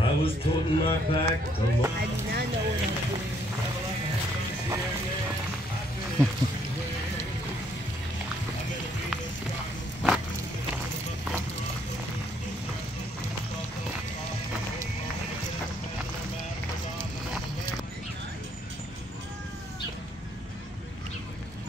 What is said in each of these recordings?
I was toting my pack. I do not know what I'm doing.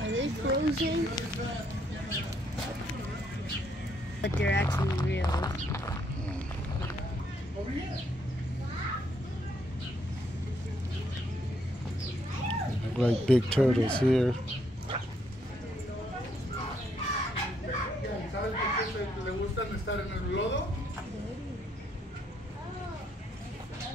Are they frozen? But they're actually real. Like big turtles here. ¿Sabes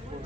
por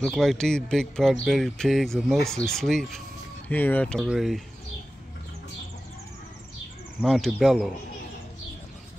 Look like these big pot-bellied pigs are mostly asleep here at the Montebello.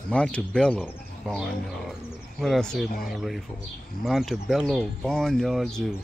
Montebello Barnyard. What did I say Monterey for? Montebello Barnyard Zoo.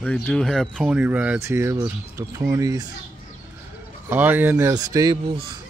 They do have pony rides here, but the ponies are in their stables.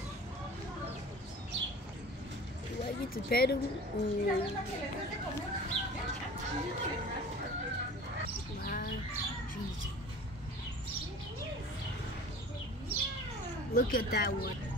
I get to pet. My Jesus. Look at that one.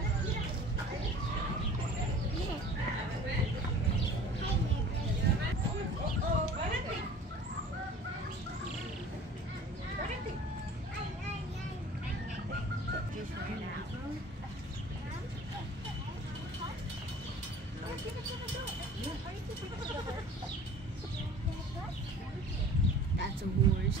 That's a horse.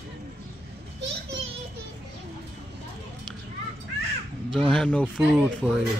Don't have no food for you.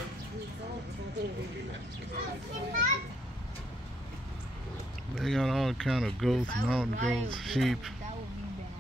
They got all kind of goats, mountain goats, sheep. That would be bad.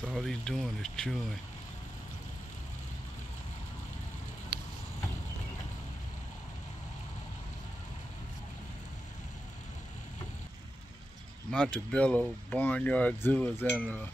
That's all he's doing is chewing. Montebello Barnyard Zoo is in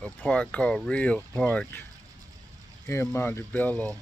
a, a park called Rio Park here in Montebello.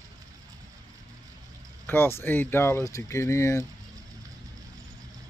Costs eight dollars to get in.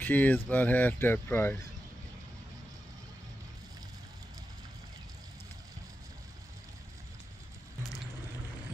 Kids about half that price.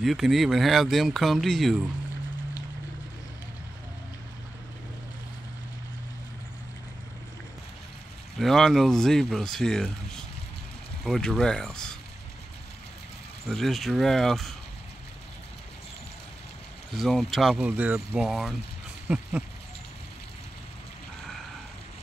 You can even have them come to you. There are no zebras here or giraffes. But this giraffe is on top of their barn.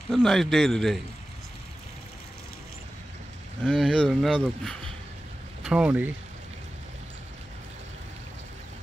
a nice day today. And here's another pony. Why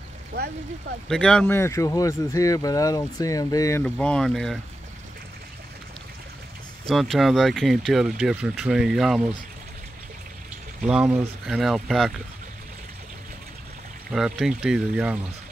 would you call They got miniature horses here, but I don't see them. They in the barn there. Sometimes I can't tell the difference between llamas, llamas, and alpacas. But I think these are llamas.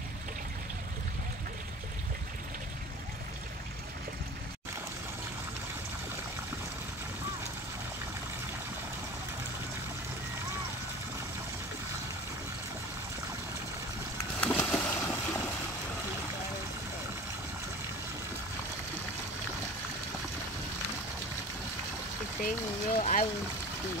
Were real, I would be.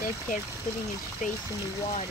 they kept putting his face in the water.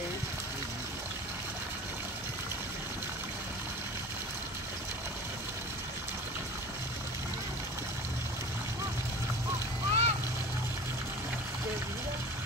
Because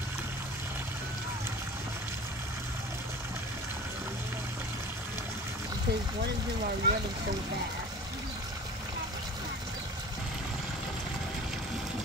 one of them are running so fast.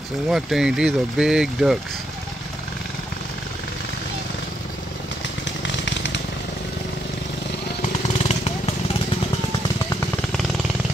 So one thing, these are big ducks.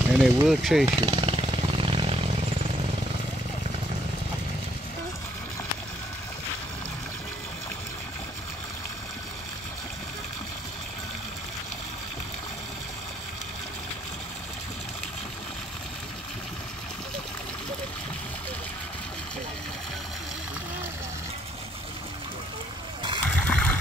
And they will chase you.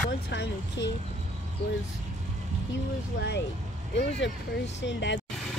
One time a kid was, he was like, it was a person that Spider.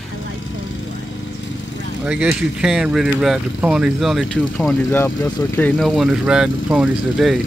I like pony. I guess you can really ride the ponies. There's only two ponies out, but that's okay. No one is riding the ponies today.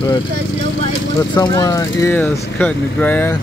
But wants but someone ride. is cutting the grass.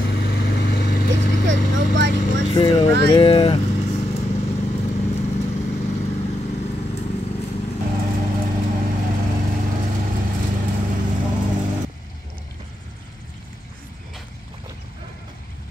It's because nobody wants Trail to over there.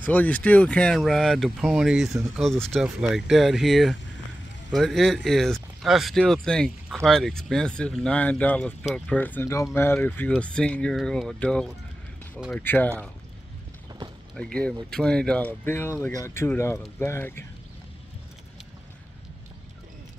So you still can ride the ponies and other stuff like that here, but it is, I still think, quite expensive. Nine dollars per person. Don't matter if you're a senior or adult or a child. I gave them a twenty dollar bill. They got two dollars back.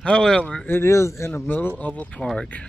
However, it is in the middle of a park,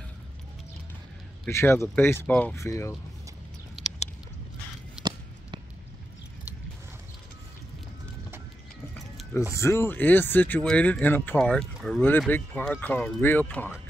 which has a baseball field. The zoo is situated in a park, a really big park called Real Park.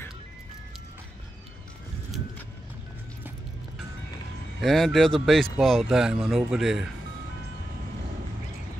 And there's a baseball diamond over there.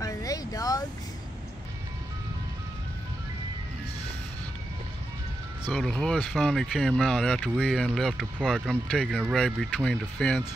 Are they dogs? So the horse finally came out after we had left the park. I'm taking it right between the fence.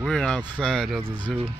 We're outside of the zoo.